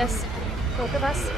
this? Both of us?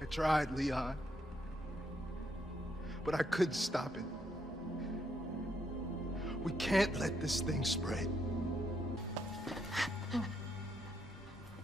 I tried, Leon. But I couldn't stop it. We can't let this thing spread.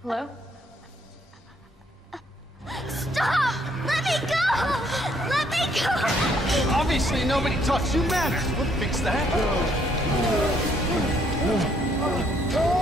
Hello? Stop! Let me go! Let me go! Obviously, nobody taught you manners. We'll fix that. Oh.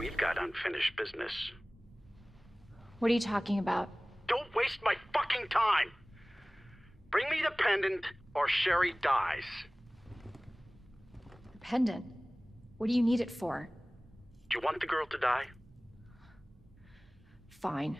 We've got unfinished business. What are you talking about? Don't waste my fucking time! Bring me the pendant, or Sherry dies. The pendant? What do you need it for? Do you want the girl to die? Fine.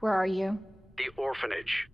Where are you? The orphanage.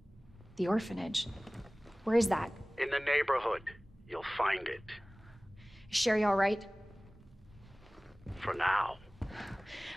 The orphanage. Where is that? In the neighborhood. You'll find it. Is Sherry all right? For now.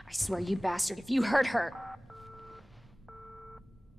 I swear, you bastard, if you hurt her.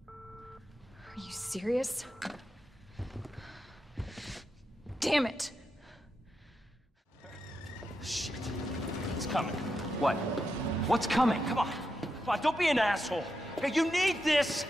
Are you serious? Damn it. Shit. It's coming. What? What's coming? Come on. Come on, don't be an asshole. Okay, you need this.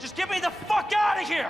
Just get me the fuck out of here!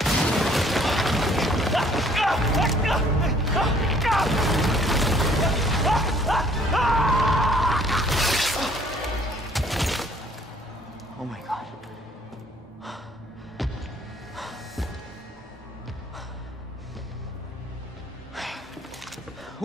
Oh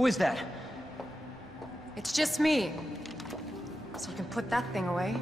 Who is that? It's just me. So you can put that thing away.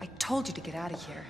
I told you to get out of here.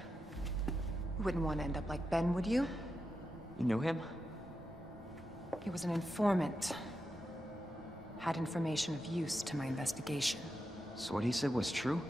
You wouldn't want to end up like Ben, would you? You knew him? He was an informant. Had information of use to my investigation. So what he said was true?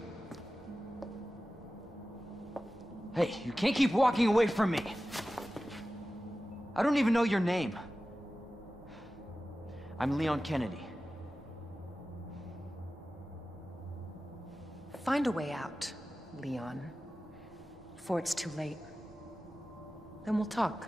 Hey, you can't keep walking away from me! I don't even know your name. I'm Leon Kennedy. Find a way out, Leon. Before it's too late. Then we'll talk.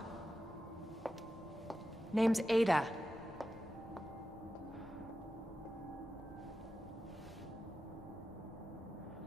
Name's Ada.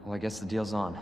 Well, I guess the deal's on.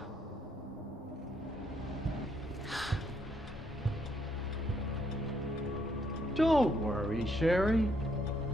Don't worry, Sherry.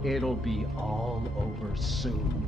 It'll be all over soon.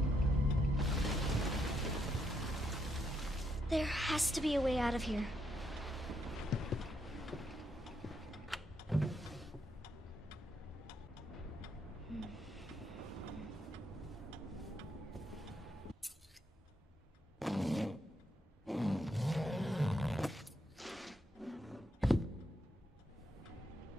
There has to be a way out of here.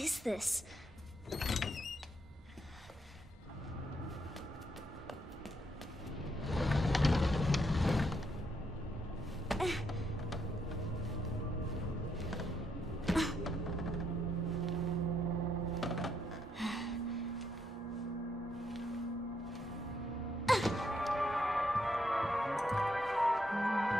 Is this?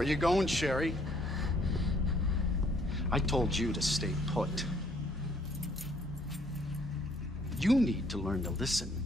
Where you going, Sherry? I told you to stay put. You need to learn to listen.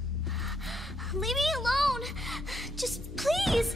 Leave me alone! Just please!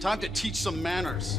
Time to teach some manners.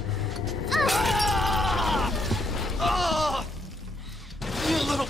Ah! Ah! You little...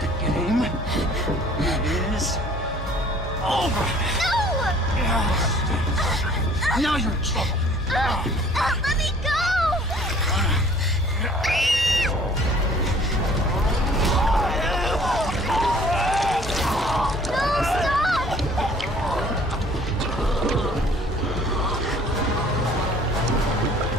The game is over. Now you're in trouble. Uh, let me go!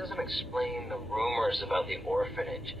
Explain the rumors about the orphanage.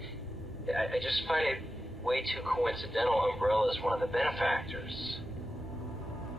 I, I just find it way too coincidental Umbrella is one of the benefactors.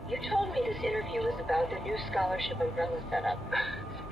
You told me this interview was about the new scholarship Umbrella set up.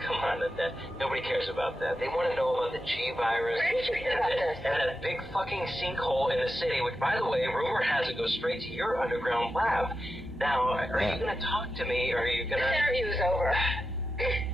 Come on, that, that nobody cares about that. They want to know about the G virus Where did you hear about this? and that big fucking sinkhole in the city, which, by the way, rumor has it goes straight to your underground lab. Now, are you going to talk to me, or are you going This to? interview is over.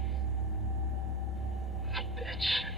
Bitch.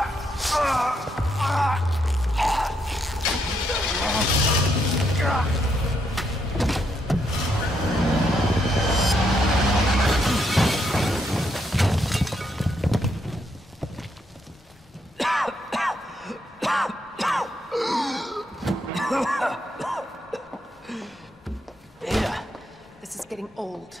This is getting old.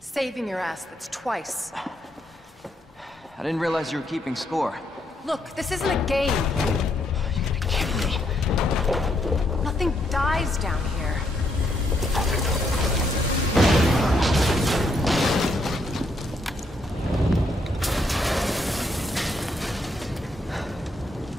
Saving your ass, that's twice. I didn't realize you were keeping score. Look, this isn't a game. You gotta be kidding me. Nothing dies down here.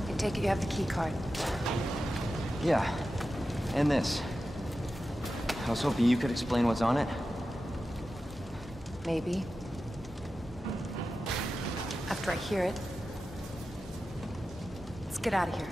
I take it you have the key card. Yeah. And this. I was hoping you could explain what's on it. Maybe. After I hear it. Let's get out of here.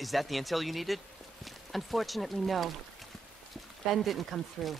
Is that the intel you needed? Unfortunately, no. Ben didn't come through.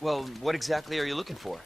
Well, what exactly are you looking for?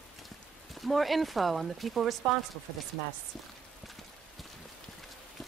More info on the people responsible for this mess.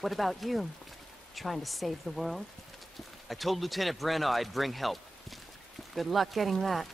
What about you? Trying to save the world? I told Lieutenant Branagh I'd bring help. Good luck getting that.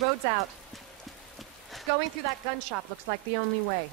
Road's out. Going through that gun shop looks like the only way.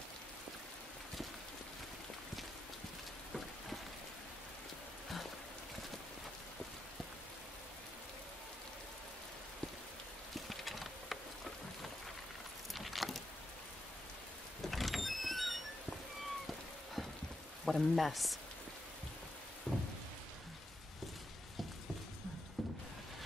A mess.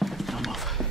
Don't move.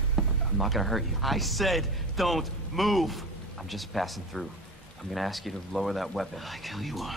I'm not gonna hurt you. I said don't move. I'm just passing through. I'm gonna ask you to lower that weapon. I tell you uh, what,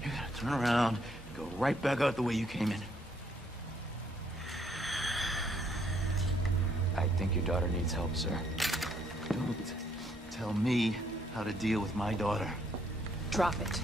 you're gonna turn around and go right back out the way you came in. I think your daughter needs help, sir. Don't tell me how to deal with my daughter. Drop it.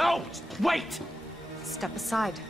No! Wait! Step aside.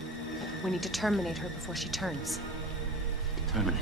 We need to terminate her before she turns. Terminate.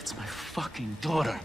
It's my fucking daughter.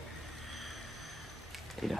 Ada.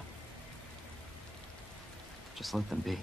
Just let them be.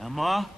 Emma?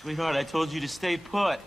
Sweetheart, I told you to stay put.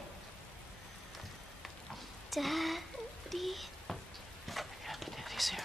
Daddy. Yeah, Daddy's here.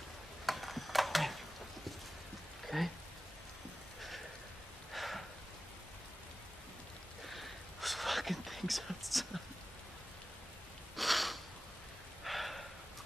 Come here. Okay? Those fucking things outside. Look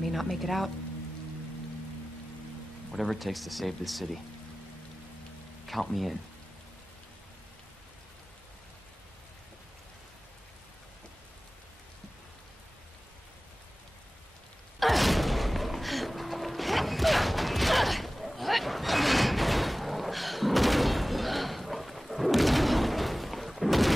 May not make it out. Whatever it takes to save this city. Count me in.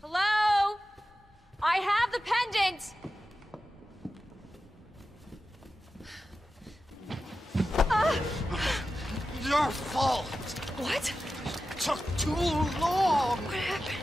Hello? I have the pendant! Your fault. What? Took too long. What happened?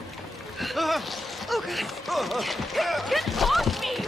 Oh god. Get, get off me!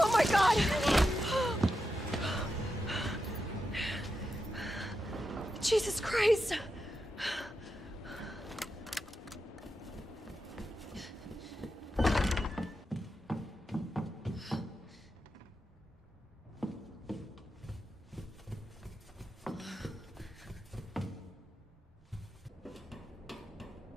Oh my god! Jesus Christ!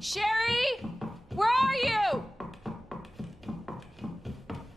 Sherry! Where are you?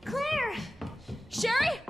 Claire! Sherry?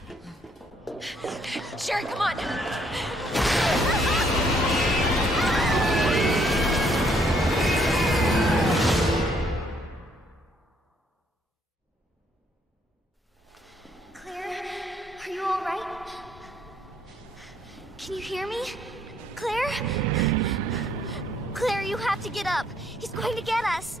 Going to get us.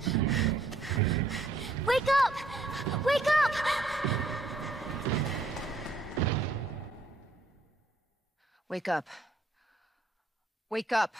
Wake up! Wake up! Wake up. Wake up.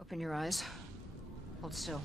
Open your eyes. Hold still.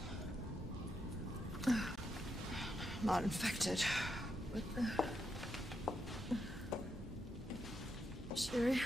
Not infected. What the... Sherry?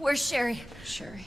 Where's Sherry? Sherry.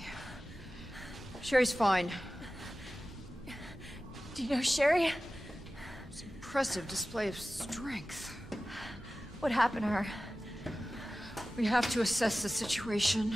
Sherry's fine. Do you know Sherry? It's an impressive display of strength. What happened to her? We have to assess the situation.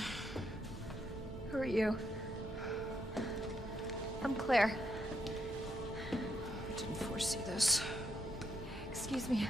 Who are you? I'm Claire. I didn't foresee this. Excuse me.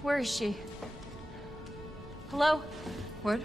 Where is she? Hello? What?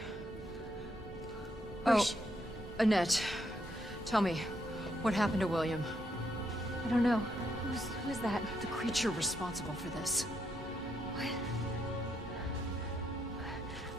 Oh. Annette. Tell me, what happened to William? I don't know. Who's who's that? The creature responsible for this. What?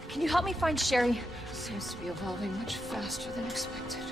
Can you help me find Sherry? Seems to be evolving much faster than expected.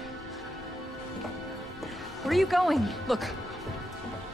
Where are you going? Look,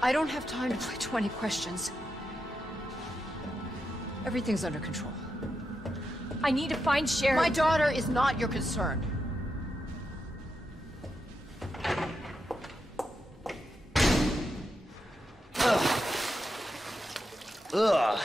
I don't have time to play 20 questions. Everything's under control. I need to find Sherry. My daughter is not your concern. Ugh.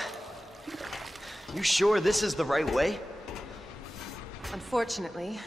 You sure this is the right way? Unfortunately.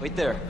Wait there.